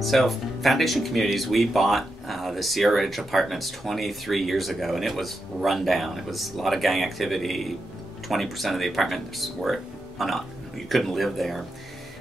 So, Foundation Communities, we bought uh, the Sierra Ridge Apartments 23 years ago, and it was run down. It was a lot of gang activity. 20% of the apartments were on you couldn't live there.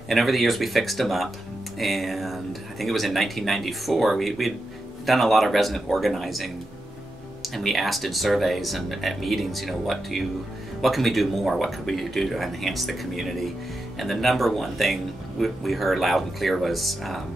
And over the years, we fixed them up. And I think it was in 1994, we, we'd done a lot of resident organizing, and we asked in surveys and at meetings, you know, what do you what can we do more? What could we do to enhance the community? And the number one thing we, we heard loud and clear was um,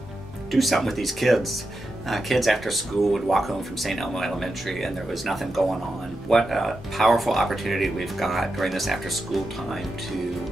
do something with these kids. Uh, kids after school would walk home from St. Elmo Elementary and there was nothing going on. What a powerful opportunity we've got during this after school time to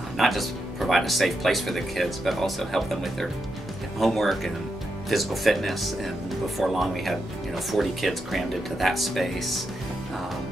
uh, not just provide a safe place for the kids, but also help them with their homework and physical fitness. And before long, we had you know 40 kids crammed into that space. Um,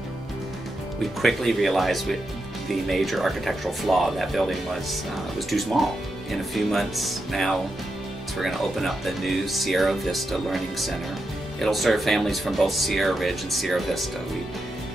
we quickly realized we, the major architectural flaw of that building was uh, was too small. In a few months now, we're going to open up the new Sierra Vista Learning Center. It'll serve families from both Sierra Ridge and Sierra Vista. We,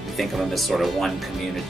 we think of them as sort of one community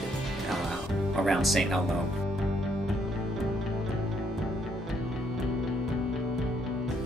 uh, around St. Elmo.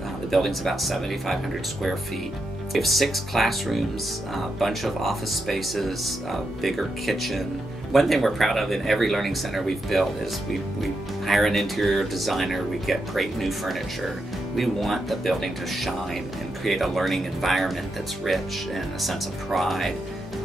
Uh, the building's about 7,500 square feet. We have six classrooms, a bunch of office spaces, a bigger kitchen, one thing we're proud of in every learning center we've built is we, we hire an interior designer, we get great new furniture. We want the building to shine and create a learning environment that's rich and a sense of pride.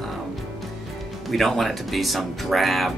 Um, we don't want it to be some drab,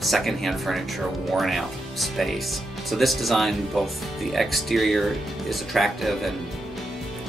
secondhand furniture, worn out space. So this design, both the exterior is attractive and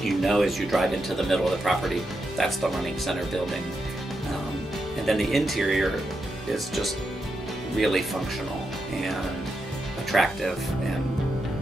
you know as you drive into the middle of the property, that's the learning center building. Um, and then the interior is just really functional and attractive and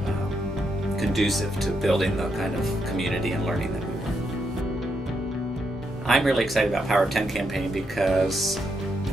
um, conducive to building the kind of community and learning that we want. I'm really excited about Power 10 campaign because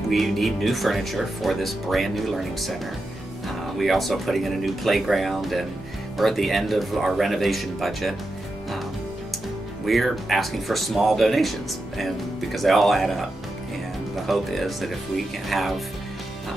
we need new furniture for this brand new learning center. Uh, we also are putting in a new playground and we're at the end of our renovation budget. Um, we're asking for small donations and because they all add up And the hope is that if we can have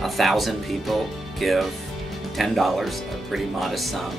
a thousand people give ten dollars, a pretty modest sum,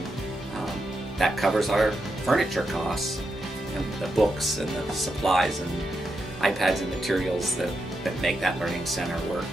um, that covers our furniture costs and the books and the supplies and iPads and materials that, that make that learning center work.